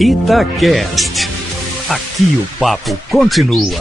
Itacast. Aqui o papo continua.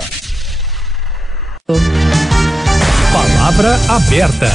Palavra aberta.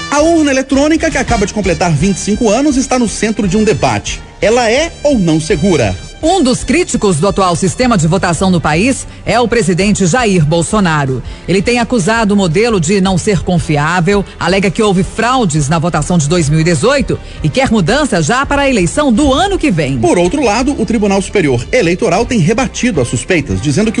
A urna eletrônica, que acaba de completar 25 anos, está no centro de um debate. Ela é ou não segura? Um dos críticos do atual sistema de votação no país é o presidente Jair Bolsonaro. Ele tem acusado o modelo de não ser confiável, alega que houve fraudes na votação de 2018 e quer mudança já para a eleição do ano que vem. Por outro lado, o Tribunal Superior Eleitoral tem rebatido as suspeitas, dizendo que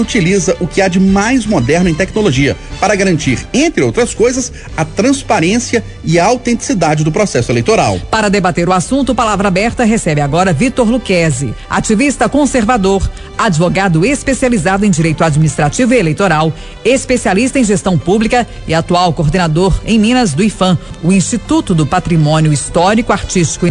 utiliza o que há de mais moderno em tecnologia para garantir, entre outras coisas, a transparência e a autenticidade do processo eleitoral. Para debater o assunto, Palavra Aberta recebe agora Vitor Luquezzi, ativista jurista conservador, advogado especializado em direito administrativo e eleitoral, especialista em gestão pública e atual coordenador em Minas do IFAM, o Instituto do Patrimônio Histórico, Artístico e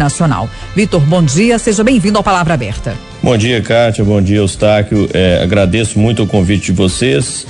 Nacional. Vitor, bom dia, seja bem-vindo ao Palavra Aberta. Bom dia, Kátia, bom dia, Eustáquio. É, agradeço muito o convite de vocês.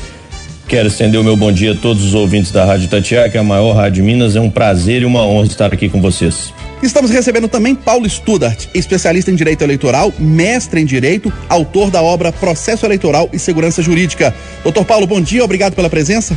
Quero estender o meu bom dia a todos os ouvintes da Rádio Tatiá, que é a maior rádio de Minas. É um prazer e uma honra estar aqui com vocês. Estamos recebendo também Paulo Studart, especialista em direito eleitoral, mestre em direito, autor da obra Processo Eleitoral e Segurança Jurídica. Doutor Paulo, bom dia, obrigado pela presença.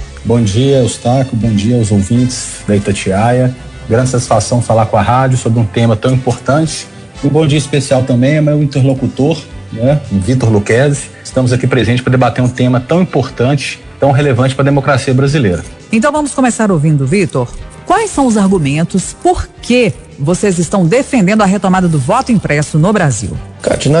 Bom dia, Eustáquio, bom dia aos ouvintes da Itatiaia. Grande satisfação falar com a rádio sobre um tema tão importante. Um bom dia especial também é meu interlocutor, né, Vitor Luquezzi. Estamos aqui presentes para debater um tema tão importante, tão relevante para a democracia brasileira. Então vamos começar ouvindo, Vitor. Quais são os argumentos? Por que vocês estão defendendo a retomada do voto impresso no Brasil? Cátia, na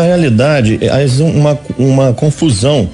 realidade, há uma, uma confusão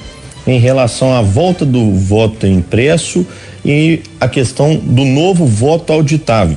em relação à volta do voto impresso e a questão do novo voto auditável.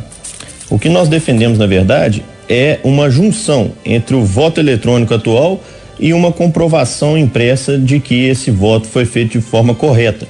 O que nós defendemos, na verdade, é uma junção entre o voto eletrônico atual e uma comprovação impressa de que esse voto foi feito de forma correta.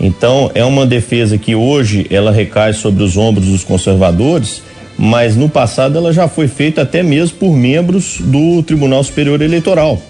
Então, é uma defesa que hoje ela recai sobre os ombros dos conservadores, mas no passado ela já foi feita até mesmo por membros do Tribunal Superior Eleitoral.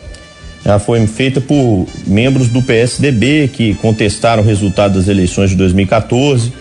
Ela foi feita por membros do PSDB que contestaram o resultado das eleições de 2014.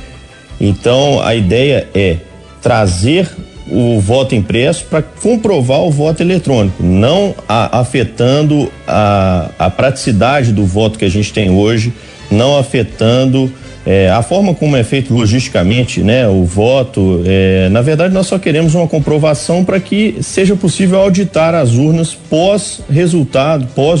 Então, a ideia é trazer o voto impresso para comprovar o voto eletrônico, não a, afetando a, a praticidade do voto que a gente tem hoje não afetando é, a forma como é feito logisticamente, né, o voto. É, na verdade, nós só queremos uma comprovação para que seja possível auditar as urnas pós resultado, pós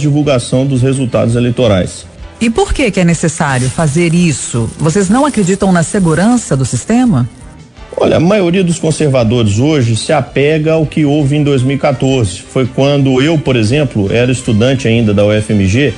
divulgação dos resultados eleitorais. E por que que é necessário fazer isso? Vocês não acreditam na segurança do sistema? Olha, a maioria dos conservadores hoje se apega ao que houve em 2014. Foi quando eu, por exemplo, era estudante ainda da UFMG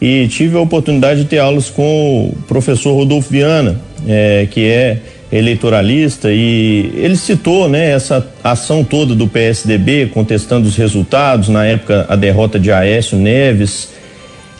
e tive a oportunidade de ter aulas com o professor Rodolfo Viana, é, que é eleitoralista e ele citou né, essa ação toda do PSDB contestando os resultados, na época a derrota de Aécio Neves.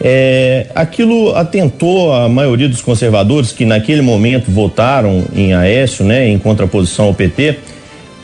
É, aquilo atentou a maioria dos conservadores que naquele momento votaram em Aécio, né, em contraposição ao PT,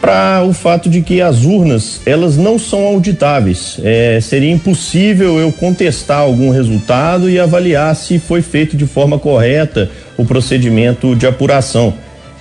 para o fato de que as urnas elas não são auditáveis. É, seria impossível eu contestar algum resultado e avaliar se foi feito de forma correta o procedimento de apuração.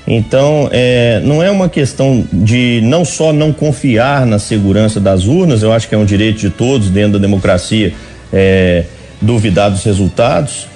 Então, é, não é uma questão de não só não confiar na segurança das urnas, eu acho que é um direito de todos dentro da democracia é, duvidar dos resultados.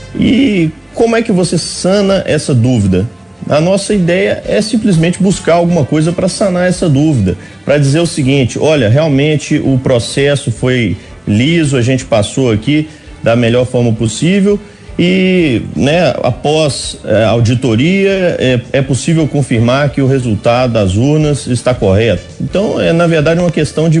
E como é que você sana essa dúvida? A nossa ideia é simplesmente buscar alguma coisa para sanar essa dúvida, para dizer o seguinte: olha, realmente o processo foi liso, a gente passou aqui da melhor forma possível e, né, após é, auditoria, é, é, possível confirmar que o resultado das urnas está correto. Então, é na verdade uma questão de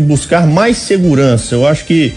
buscar mais segurança. Eu acho que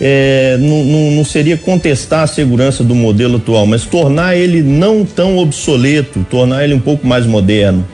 é, não, não, não, seria contestar a segurança do modelo atual, mas tornar ele não tão obsoleto, tornar ele um pouco mais moderno.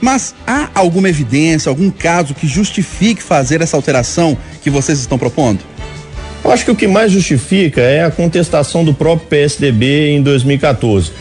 Mas há alguma evidência, algum caso que justifique fazer essa alteração que vocês estão propondo? Eu acho que o que mais justifica é a contestação do próprio PSDB em 2014.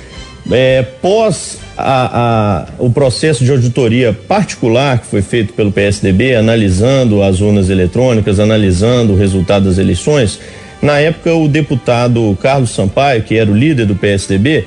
É, pós a, a, o processo de auditoria particular que foi feito pelo PSDB, analisando as urnas eletrônicas, analisando o resultado das eleições, na época o deputado Carlos Sampaio, que era o líder do PSDB,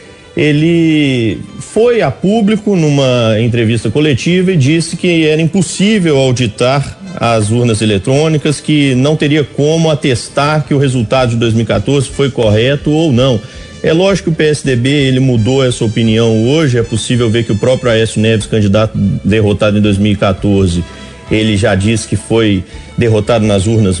ele foi a público numa entrevista coletiva e disse que era impossível auditar as urnas eletrônicas, que não teria como atestar que o resultado de 2014 foi correto ou não. É lógico que o PSDB ele mudou essa opinião hoje. É possível ver que o próprio Aécio Neves, candidato derrotado em 2014, ele já disse que foi derrotado nas urnas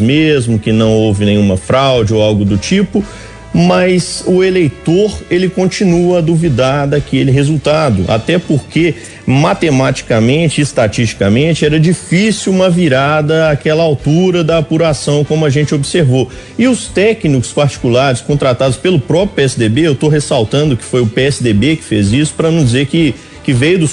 mesmo, que não houve nenhuma fraude ou algo do tipo mas o eleitor ele continua a duvidar daquele resultado, até porque matematicamente, estatisticamente, era difícil uma virada àquela altura da apuração, como a gente observou. E os técnicos particulares contratados pelo próprio PSDB, eu estou ressaltando que foi o PSDB que fez isso, para não dizer que, que veio dos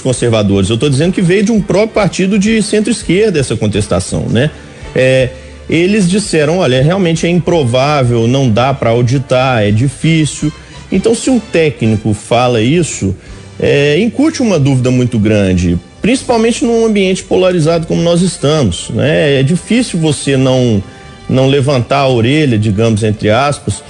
conservadores, eu estou dizendo que veio de um próprio partido de centro-esquerda essa contestação, né? É, eles disseram: olha, realmente é improvável, não dá para auditar, é difícil. Então, se um técnico fala isso, é, incute uma dúvida muito grande, principalmente num ambiente polarizado como nós estamos. Né? É difícil você não, não levantar a orelha, digamos, entre aspas,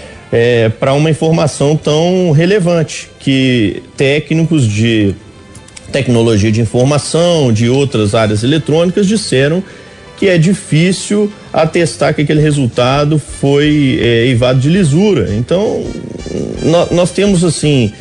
é, para uma informação tão relevante que técnicos de tecnologia de informação, de outras áreas eletrônicas disseram que é difícil atestar que aquele resultado foi é, evado de lisura. Então, nós temos assim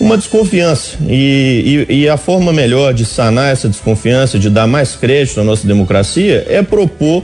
uma desconfiança e, e, e, a forma melhor de sanar essa desconfiança, de dar mais crédito à nossa democracia, é propor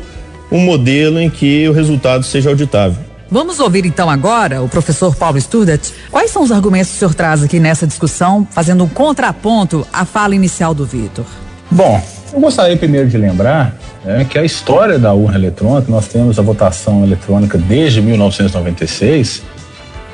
um modelo em que o resultado seja auditável. Vamos ouvir então agora o professor Paulo Sturdet. Quais são os argumentos que o senhor traz aqui nessa discussão, fazendo um contraponto à fala inicial do Vitor? Bom, eu gostaria primeiro de lembrar é, que a história da urna eletrônica, nós temos a votação eletrônica desde 1996,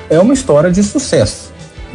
é uma história de sucesso.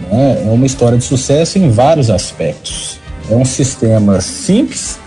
Né? É uma história de sucesso em vários aspectos. É um sistema simples,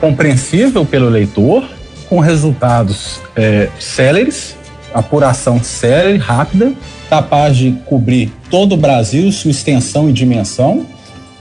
compreensível pelo eleitor, com resultados é, céleres, apuração célere, rápida, capaz de cobrir todo o Brasil, sua extensão e dimensão,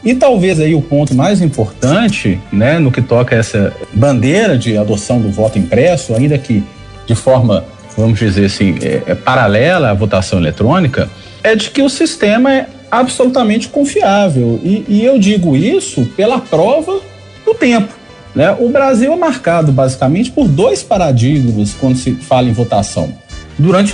e talvez aí o ponto mais importante, né, no que toca essa bandeira de adoção do voto impresso, ainda que de forma, vamos dizer assim, é, é paralela à votação eletrônica, é de que o sistema é absolutamente confiável. E, e eu digo isso pela prova do tempo. Né? O Brasil é marcado basicamente por dois paradigmas quando se fala em votação. Durante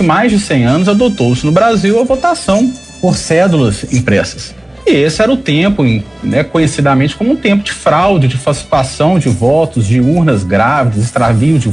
mais de 100 anos, adotou-se no Brasil a votação por cédulas impressas. E esse era o tempo, né, conhecidamente como um tempo de fraude, de falsificação de votos, de urnas grávidas, extravio de,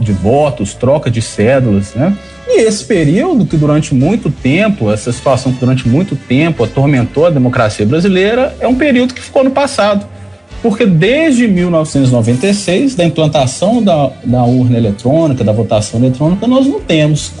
de votos, troca de cédulas, né? E esse período que durante muito tempo, essa situação que durante muito tempo atormentou a democracia brasileira, é um período que ficou no passado. Porque desde 1996, da implantação da, da urna eletrônica, da votação eletrônica, nós não temos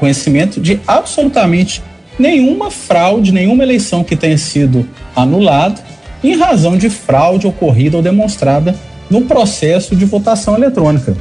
conhecimento de absolutamente nenhuma fraude, nenhuma eleição que tenha sido anulada em razão de fraude ocorrida ou demonstrada no processo de votação eletrônica.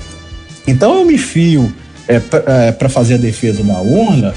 Então eu me fio é, para é, fazer a defesa da urna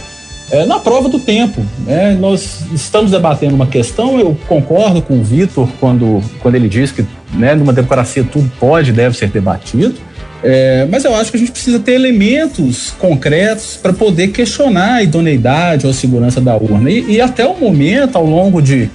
é, na prova do tempo. Né? Nós estamos debatendo uma questão, eu concordo com o Vitor quando, quando ele diz que né, numa democracia tudo pode e deve ser debatido. É, mas eu acho que a gente precisa ter elementos concretos para poder questionar a idoneidade ou a segurança da urna. E, e até o momento, ao longo de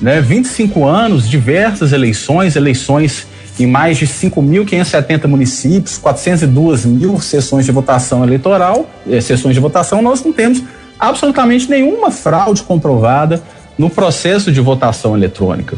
né, 25 anos, diversas eleições, eleições em mais de 5.570 municípios, 402 mil sessões de votação eleitoral, eh, sessões de votação, nós não temos absolutamente nenhuma fraude comprovada no processo de votação eletrônica.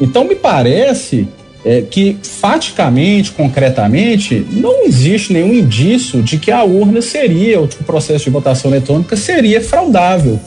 Então, me parece é, que faticamente, concretamente, não existe nenhum indício de que a urna seria, o processo de votação eletrônica seria fraudável.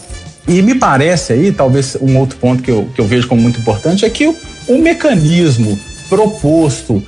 E me parece aí, talvez um outro ponto que eu, que eu vejo como muito importante, é que o, o mecanismo proposto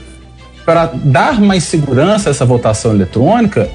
para dar mais segurança a essa votação eletrônica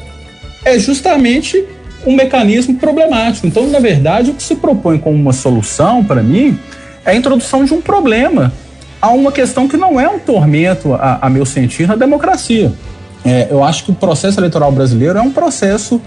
é justamente um mecanismo problemático. Então, na verdade, o que se propõe como uma solução, para mim, é a introdução de um problema a uma questão que não é um tormento, a, a meu sentir, na democracia. É, eu acho que o processo eleitoral brasileiro é um processo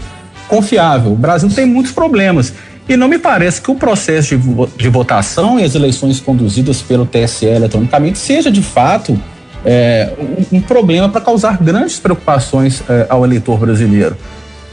confiável. O Brasil tem muitos problemas. E não me parece que o processo de, de votação e as eleições conduzidas pelo TSE eletronicamente seja, de fato, é, um, um, problema para causar grandes preocupações é, ao eleitor brasileiro.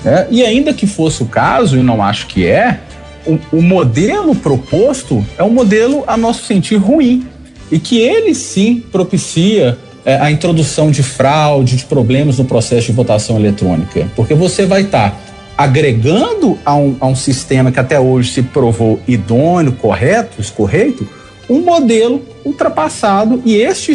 É, e ainda que fosse o caso, e não acho que é, o, o modelo proposto é um modelo, a nosso sentir, ruim. E que ele sim propicia é, a introdução de fraude, de problemas no processo de votação eletrônica. Porque você vai estar tá agregando a um, a um sistema que até hoje se provou idôneo, correto, escorreito, um modelo ultrapassado e este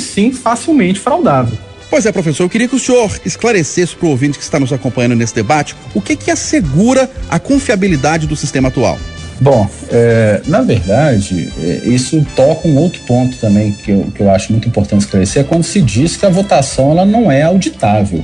sim facilmente fraudável. Pois é, professor, eu queria que o senhor esclarecesse para o ouvinte que está nos acompanhando nesse debate o que, que assegura a confiabilidade do sistema atual. Bom, é, na verdade, é, isso toca um outro ponto também que eu, que eu acho muito importante esclarecer, é quando se diz que a votação ela não é auditável.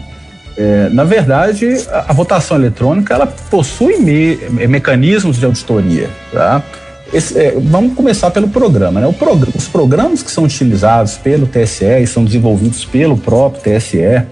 É, na verdade, a, a, votação eletrônica ela possui me, mecanismos de auditoria. Tá? Esse, é, vamos começar pelo programa. Né? Prog os programas que são utilizados pelo TSE e são desenvolvidos pelo próprio TSE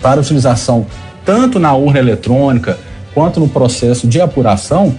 para utilização tanto na urna eletrônica quanto no processo de apuração,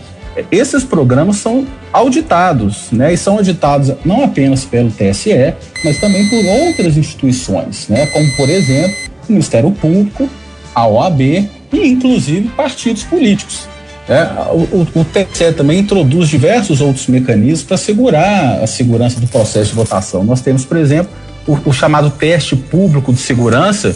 esses programas são auditados, né? E são auditados não apenas pelo TSE, mas também por outras instituições, né? Como, por exemplo, o Ministério Público, a OAB e, inclusive, partidos políticos. É, o, o, TSE também introduz diversos outros mecanismos para assegurar a segurança do processo de votação. Nós temos, por exemplo, o, o chamado teste público de segurança,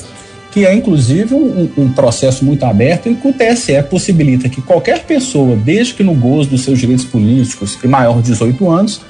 que é inclusive um, um, processo muito aberto em que o TSE possibilita que qualquer pessoa, desde que no gozo dos seus direitos políticos e maior de 18 anos,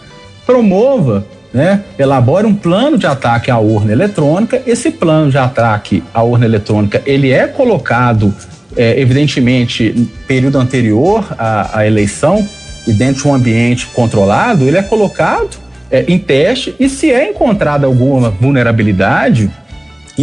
promova, né, elabore um plano de ataque à urna eletrônica. Esse plano de ataque à urna eletrônica ele é colocado, é, evidentemente, período anterior à, à, eleição e dentro de um ambiente controlado, ele é colocado é, em teste e se é encontrada alguma vulnerabilidade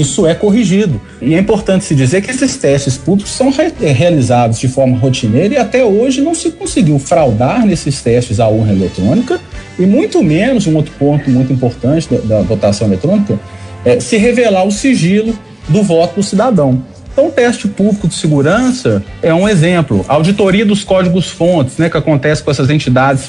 isso é corrigido. E é importante se dizer que esses testes públicos são re eh, realizados de forma rotineira e até hoje não se conseguiu fraudar nesses testes a urna eletrônica e muito menos, um outro ponto muito importante da, da votação eletrônica, é se revelar o sigilo do voto do cidadão. Então, o teste público de segurança é um exemplo. A auditoria dos códigos-fontes, né, que acontece com essas entidades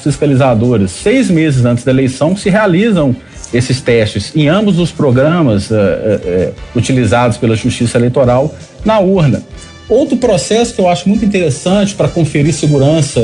fiscalizadoras, seis meses antes da eleição, se realizam esses testes em ambos os programas uh, uh, uh, utilizados pela Justiça Eleitoral na urna. Outro processo que eu acho muito interessante para conferir segurança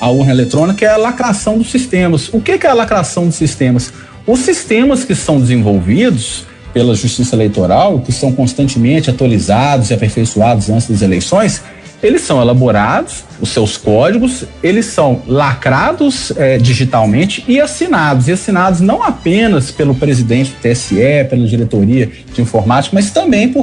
à urna eletrônica é a lacração dos sistemas. O que, que é a lacração dos sistemas? Os sistemas que são desenvolvidos pela Justiça Eleitoral, que são constantemente atualizados e aperfeiçoados antes das eleições, eles são elaborados, os seus códigos, eles são lacrados é, digitalmente e assinados. E assinados não apenas pelo presidente do TSE, pela diretoria de informática, mas também por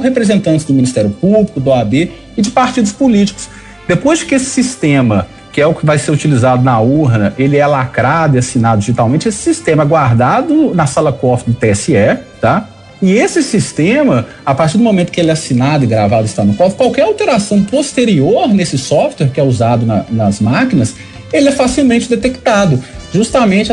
representantes do Ministério Público, do OAB e de partidos políticos. Depois que esse sistema, que é o que vai ser utilizado na urna, ele é lacrado e assinado digitalmente, esse sistema é guardado na sala cofre do TSE, tá? E esse sistema, a partir do momento que ele é assinado e gravado está no cofre, qualquer alteração posterior nesse software que é usado na, nas máquinas, ele é facilmente detectado, justamente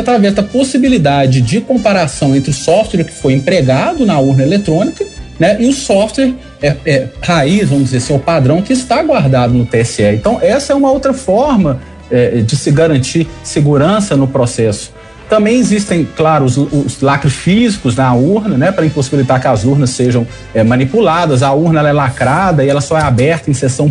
através da possibilidade de comparação entre o software que foi empregado na urna eletrônica né, e o software é, é, raiz, vamos dizer assim, o padrão que está guardado no TSE. Então, essa é uma outra forma é, de se garantir segurança no processo. Também existem, claro, os, os lacres físicos na urna, né, para impossibilitar que as urnas sejam é, manipuladas. A urna é lacrada e ela só é aberta em sessão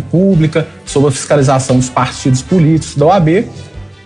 pública, sob a fiscalização dos partidos políticos da OAB.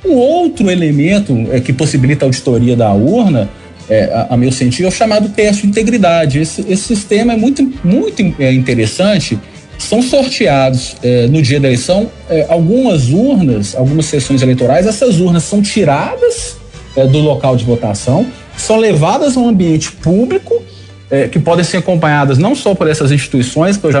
Um outro elemento é, que possibilita a auditoria da urna, é, a, a, meu sentido, é o chamado teste de integridade. Esse, esse sistema é muito, muito interessante. São sorteados no dia da eleição algumas urnas, algumas sessões eleitorais. Essas urnas são tiradas é, do local de votação, são levadas a um ambiente público, é, que podem ser acompanhadas não só por essas instituições que eu já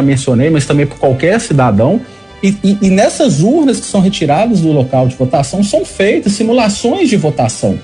mencionei, mas também por qualquer cidadão. E, e, e nessas urnas que são retiradas do local de votação são feitas simulações de votação.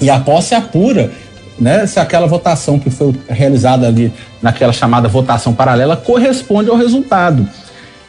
E a posse apura né, se aquela votação que foi realizada ali naquela chamada votação paralela corresponde ao resultado.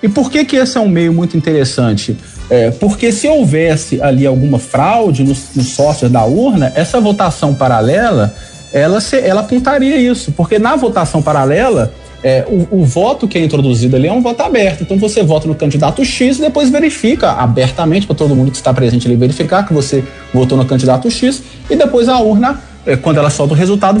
E por que que esse é um meio muito interessante? É, porque se houvesse ali alguma fraude no, no software da urna, essa votação paralela, ela, se, ela apontaria isso. Porque na votação paralela, é, o, o, voto que é introduzido ali é um voto aberto. Então você vota no candidato X e depois verifica abertamente para todo mundo que está presente ali verificar que você votou no candidato X e depois a urna, é, quando ela solta o resultado,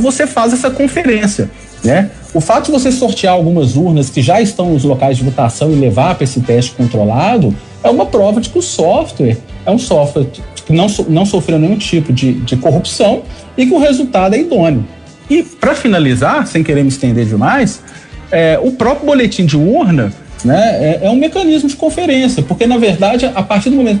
você faz essa conferência. Né? O fato de você sortear algumas urnas que já estão nos locais de votação e levar para esse teste controlado é uma prova de que o software é um software que não, não sofreu nenhum tipo de, de corrupção e que o resultado é idôneo. E, para finalizar, sem querer me estender demais, é, o próprio boletim de urna né, é, é, um mecanismo de conferência, porque, na verdade, a partir do momento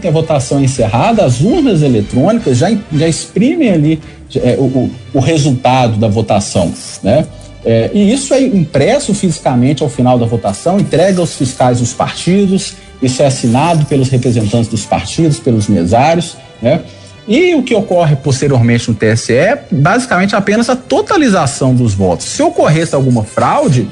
que a votação é encerrada, as urnas eletrônicas já, já exprimem ali é, o, o, resultado da votação. Né? É, e isso é impresso fisicamente ao final da votação, entregue aos fiscais dos partidos, isso é assinado pelos representantes dos partidos, pelos mesários. Né? E o que ocorre posteriormente no TSE é basicamente apenas a totalização dos votos. Se ocorresse alguma fraude,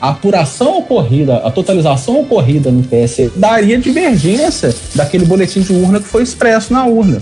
a apuração ocorrida, a totalização ocorrida no TSE daria divergência daquele boletim de urna que foi expresso na urna.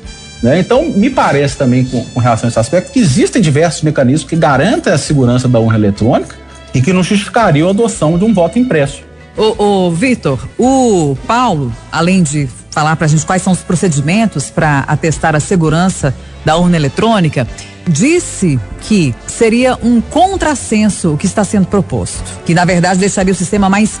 Né? Então, me parece também, com, com, relação a esse aspecto, que existem diversos mecanismos que garantem a segurança da urna eletrônica e que não justificariam a adoção de um voto impresso. Ô Vitor, o Paulo, além de falar para a gente quais são os procedimentos para atestar a segurança da urna eletrônica, disse que seria um contrassenso o que está sendo proposto, que na verdade deixaria o sistema mais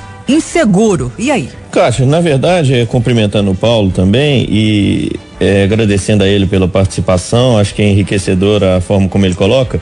inseguro. E aí? Cátia, na verdade, é, cumprimentando o Paulo também e é, agradecendo a ele pela participação, acho que é enriquecedora a forma como ele coloca.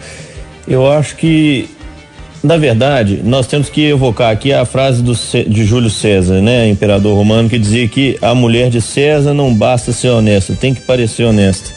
Eu acho que, na verdade, nós temos que evocar aqui a frase do, de Júlio César, né, imperador romano, que dizia que a mulher de César não basta ser honesta, tem que parecer honesta.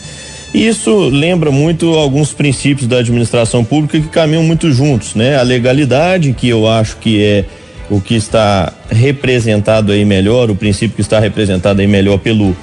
Isso lembra muito alguns princípios da administração pública que caminham muito juntos, né? A legalidade, que eu acho que é o que está representado aí melhor, o princípio que está representado aí melhor pelo,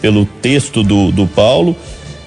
pelo texto do, do Paulo,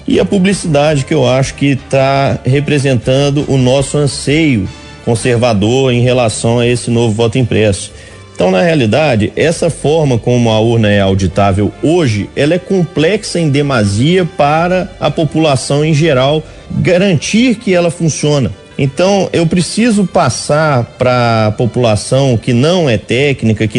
e a publicidade, que eu acho que está representando o nosso anseio conservador em relação a esse novo voto impresso. Então, na realidade, essa forma como a urna é auditável hoje, ela é complexa em demasia para a população em geral garantir que ela funciona. Então, eu preciso passar para a população que não é técnica, que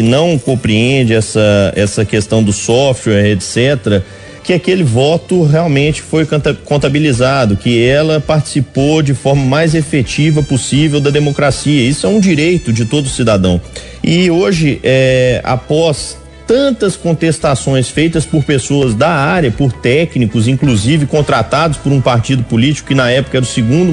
não compreende essa, essa questão do software, etc., que aquele voto realmente foi contabilizado, que ela participou de forma mais efetiva possível da democracia. Isso é um direito de todo cidadão. E hoje, é, após tantas contestações feitas por pessoas da área, por técnicos, inclusive contratados por um partido político que na época era o segundo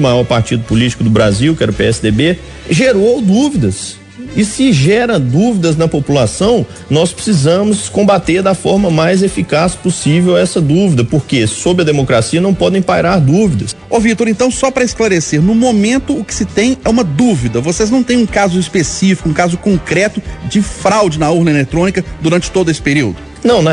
maior partido político do Brasil, que era o PSDB, gerou dúvidas. E se gera dúvidas na população, nós precisamos combater da forma mais eficaz possível essa dúvida, porque sob a democracia não podem pairar dúvidas. Ô Vitor, então só para esclarecer, no momento o que se tem é uma dúvida. Vocês não têm um caso específico, um caso concreto de fraude na urna eletrônica durante todo esse período? Não, na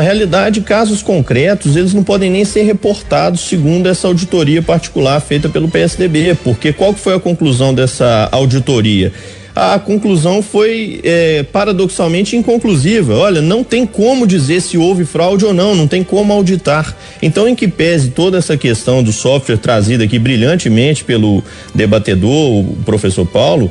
realidade, casos concretos, eles não podem nem ser reportados segundo essa auditoria particular feita pelo PSDB, porque qual foi a conclusão dessa auditoria? A conclusão foi é, paradoxalmente inconclusiva. Olha, não tem como dizer se houve fraude ou não, não tem como auditar. Então, em que pese toda essa questão do software trazida aqui brilhantemente pelo debatedor, o professor Paulo,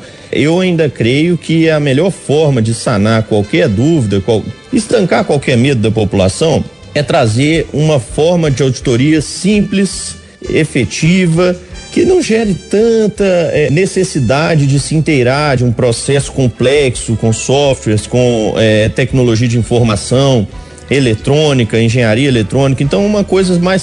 eu ainda creio que a melhor forma de sanar qualquer dúvida, qual, estancar qualquer medo da população, é trazer uma forma de auditoria simples, efetiva que não gere tanta é, necessidade de se inteirar de um processo complexo com softwares, com é, tecnologia de informação, eletrônica, engenharia eletrônica. Então, uma coisa mais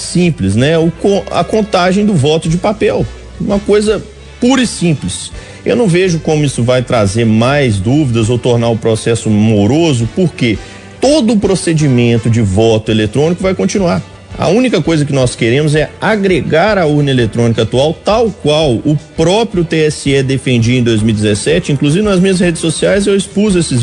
simples, né? O, a contagem do voto de papel. Uma coisa pura e simples. Eu não vejo como isso vai trazer mais dúvidas ou tornar o processo moroso, porque todo o procedimento de voto eletrônico vai continuar. A única coisa que nós queremos é agregar a urna eletrônica atual, tal qual o próprio TSE defendia em 2017. Inclusive nas minhas redes sociais eu expus esses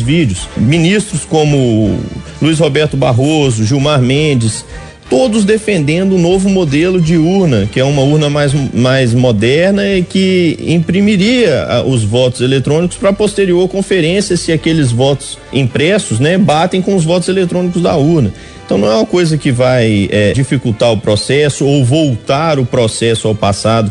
vídeos. Ministros como Luiz Roberto Barroso, Gilmar Mendes, todos defendendo um novo modelo de urna, que é uma urna mais, mais moderna e que imprimiria ah, os votos eletrônicos para posterior conferência se aqueles votos impressos, né, batem com os votos eletrônicos da urna. Então não é uma coisa que vai é, dificultar o processo ou voltar o processo ao passado,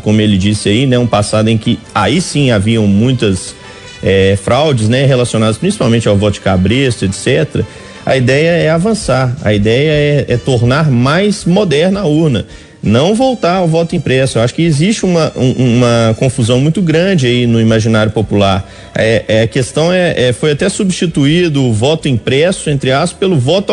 como ele disse aí, né? Um passado em que aí sim haviam muitas é, fraudes, né? Relacionadas principalmente ao voto de cabresto, etc. A ideia é avançar, a ideia é, é tornar mais moderna a urna. Não voltar ao voto impresso. Eu acho que existe uma, um, uma confusão muito grande aí no imaginário popular. É, é a questão é, é, foi até substituído o voto impresso, entre aspas, pelo voto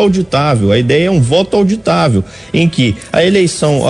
auditável. A ideia é um voto auditável, em que a eleição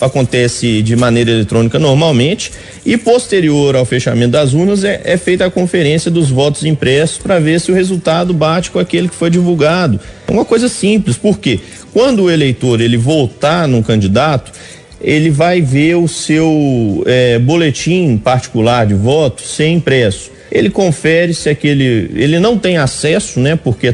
acontece de maneira eletrônica normalmente e posterior ao fechamento das urnas é, é feita a conferência dos votos impressos para ver se o resultado bate com aquele que foi divulgado. É uma coisa simples, por quê? Quando o eleitor ele votar num candidato, ele vai ver o seu é, boletim particular de voto ser impresso. Ele confere se aquele. Ele não tem acesso, né? Porque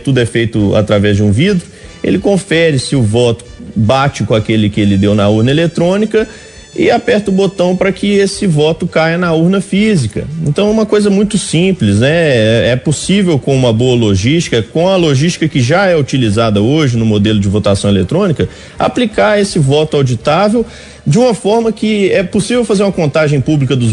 tudo é feito através de um vidro. Ele confere se o voto bate com aquele que ele deu na urna eletrônica e aperta o botão para que esse voto caia na urna física. Então é uma coisa muito simples, né? É, é possível com uma boa logística, com a logística que já é utilizada hoje no modelo de votação eletrônica, aplicar esse voto auditável de uma forma que é possível fazer uma contagem pública dos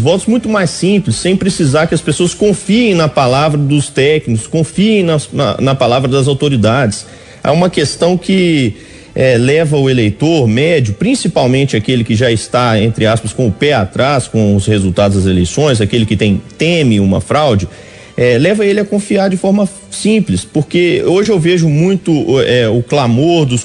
votos muito mais simples, sem precisar que as pessoas confiem na palavra dos técnicos, confiem na, na, na palavra das autoridades. É uma questão que é, leva o eleitor médio, principalmente aquele que já está, entre aspas, com o pé atrás com os resultados das eleições, aquele que tem teme uma fraude, é, leva ele a confiar de forma simples, porque hoje eu vejo muito é, o clamor dos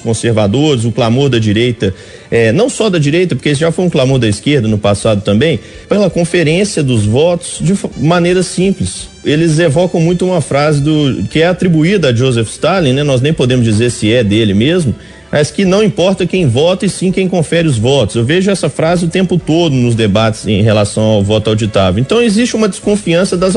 conservadores, o clamor da direita, é, não só da direita, porque esse já foi um clamor da esquerda no passado também, pela conferência dos votos de maneira simples. Eles evocam muito uma frase do que é atribuída a Joseph Stalin, né? Nós nem podemos dizer se é dele mesmo, mas que não importa quem vota e sim quem confere os votos. Eu vejo essa frase o tempo todo nos debates em relação ao voto auditável. Então existe uma desconfiança das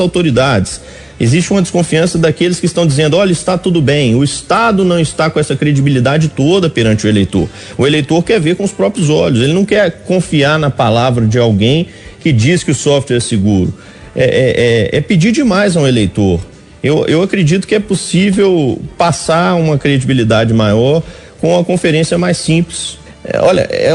autoridades. Existe uma desconfiança daqueles que estão dizendo: olha, está tudo bem. O Estado não está com essa credibilidade toda perante o eleitor. O eleitor quer ver com os próprios olhos. Ele não quer confiar na palavra de alguém que diz que o software é seguro. É, é, é, é pedir demais a um eleitor. Eu, eu acredito que é possível passar uma credibilidade maior com a conferência mais simples. É, olha, é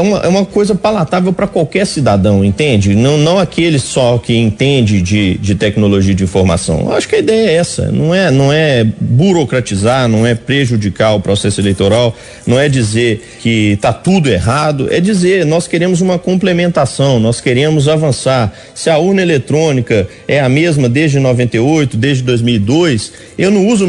uma, é uma coisa palatável para qualquer cidadão, entende? Não, não aquele só que entende de, de tecnologia de informação. Acho que a ideia é essa, não é, não é burocratizar, não é prejudicar o processo eleitoral, não é dizer que está tudo errado, é dizer nós queremos uma complementação, nós queremos avançar. Se a urna eletrônica é a mesma desde 98, desde 2002, eu não uso o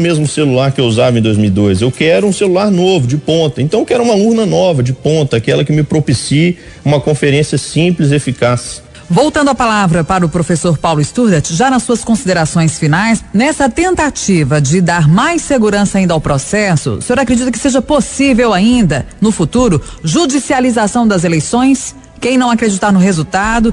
mesmo celular que eu usava em 2002. Eu quero um celular novo, de ponta. Então eu quero uma urna nova, de ponta aquela que me propicie uma conferência simples e eficaz. Voltando a palavra para o professor Paulo Sturdet, já nas suas considerações finais, nessa tentativa de dar mais segurança ainda ao processo, o senhor acredita que seja possível ainda, no futuro, judicialização das eleições? Quem não acreditar no resultado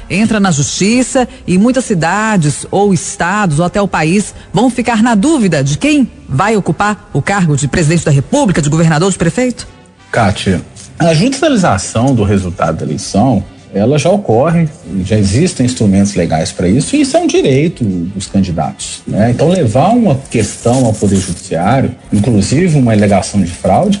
entra na justiça e muitas cidades ou estados ou até o país vão ficar na dúvida de quem vai ocupar o cargo de presidente da República, de governador, de prefeito? Kátia, a judicialização do resultado da eleição, ela já ocorre, já existem instrumentos legais para isso, e isso é um direito dos candidatos. Né? Então, levar uma questão ao Poder Judiciário, inclusive uma alegação de fraude,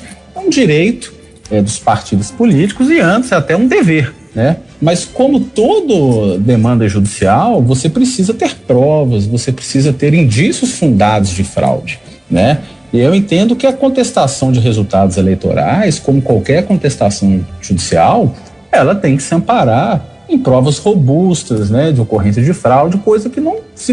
é um direito é, dos partidos políticos e antes até um dever. Né? Mas, como toda demanda judicial, você precisa ter provas, você precisa ter indícios fundados de fraude. Né? E eu entendo que a contestação de resultados eleitorais, como qualquer contestação judicial, ela tem que se amparar em provas robustas, né, de ocorrência de fraude, coisa que não se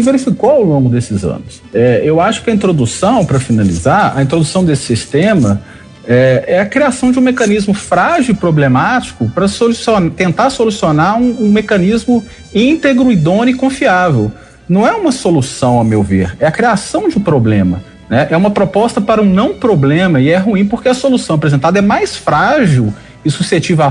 verificou ao longo desses anos. É, eu acho que a introdução, para finalizar, a introdução desse sistema é, é, a criação de um mecanismo frágil e problemático para solucionar, tentar solucionar um, um mecanismo íntegro, idôneo e confiável. Não é uma solução, a meu ver, é a criação de um problema. Né? É uma proposta para um não problema e é ruim porque a solução apresentada é mais frágil e suscetível à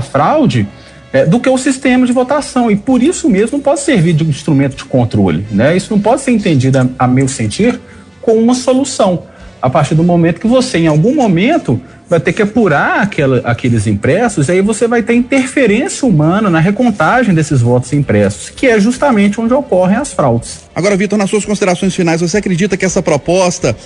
fraude é, do que o sistema de votação e por isso mesmo não pode servir de um instrumento de controle. Né? Isso não pode ser entendido, a, a meu sentir, como uma solução. A partir do momento que você, em algum momento, vai ter que apurar aquela, aqueles impressos, e aí você vai ter interferência humana na recontagem desses votos impressos, que é justamente onde ocorrem as fraudes. Agora, Vitor, nas suas considerações finais, você acredita que essa proposta,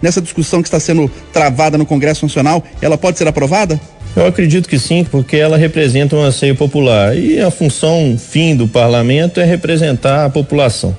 nessa discussão que está sendo travada no Congresso Nacional, ela pode ser aprovada? Eu acredito que sim, porque ela representa um anseio popular e a função fim do parlamento é representar a população.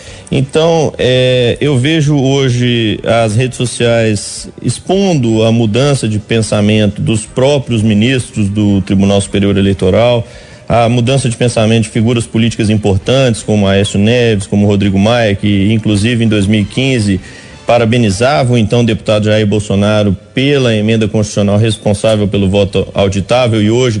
Então, é, eu vejo hoje as redes sociais expondo a mudança de pensamento dos próprios ministros do Tribunal Superior Eleitoral, a mudança de pensamento de figuras políticas importantes, como Aécio Neves, como Rodrigo Maia, que inclusive em 2015 parabenizava o então deputado Jair Bolsonaro pela emenda constitucional responsável pelo voto auditável e hoje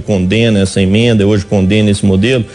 condena essa emenda, hoje condena esse modelo.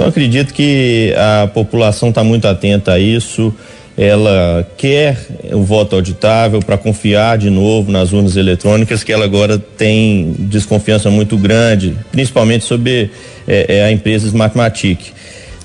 Então acredito que a população está muito atenta a isso. Ela quer o voto auditável para confiar de novo nas urnas eletrônicas, que ela agora tem desconfiança muito grande, principalmente sobre é, é, a empresa Smartmatic.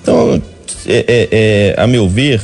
Então, é, é, é, a meu ver,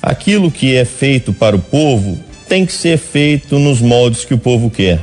aquilo que é feito para o povo tem que ser feito nos moldes que o povo quer.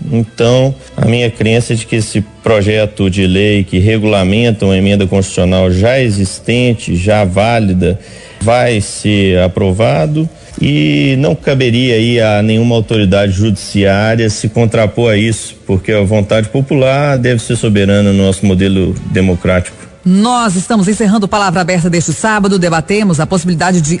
Então, a minha crença é de que esse projeto de lei que regulamenta uma emenda constitucional já existente, já válida, vai ser aprovado e não caberia aí a nenhuma autoridade judiciária se contrapor a isso, porque a vontade popular deve ser soberana no nosso modelo democrático. Nós estamos encerrando Palavra Aberta deste sábado. Debatemos a possibilidade de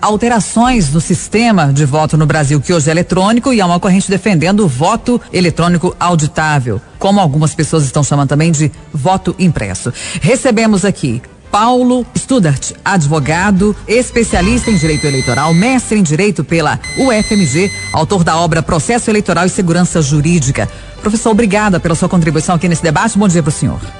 alterações no sistema de voto no Brasil, que hoje é eletrônico, e há uma corrente defendendo o voto eletrônico auditável, como algumas pessoas estão chamando também de voto impresso. Recebemos aqui Paulo Studart, advogado, especialista em direito eleitoral, mestre em direito pela UFMG, autor da obra Processo Eleitoral e Segurança Jurídica. Professor, obrigada pela sua contribuição aqui nesse debate. Bom dia para o senhor.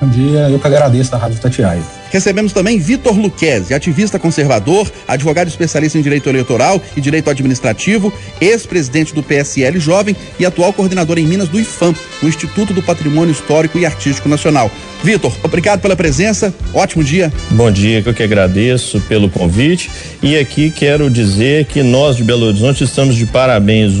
Bom dia, eu que agradeço a Rádio Tatiaia. Recebemos também Vitor Luquezzi, ativista conservador, advogado especialista em direito eleitoral e direito administrativo, ex-presidente do PSL Jovem e atual coordenador em Minas do IFAM, o Instituto do Patrimônio Histórico e Artístico Nacional. Vitor, obrigado pela presença, ótimo dia. Bom dia, eu que agradeço pelo convite e aqui quero dizer que nós de Belo Horizonte estamos de parabéns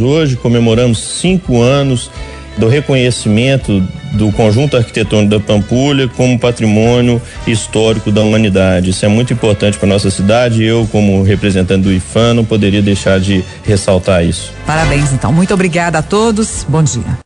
hoje, comemoramos cinco anos do reconhecimento do conjunto arquitetônico da Pampulha como patrimônio histórico da humanidade. Isso é muito importante para nossa cidade e eu, como representante do IFAM, não poderia deixar de ressaltar isso. Parabéns, então. Muito obrigada a todos. Bom dia.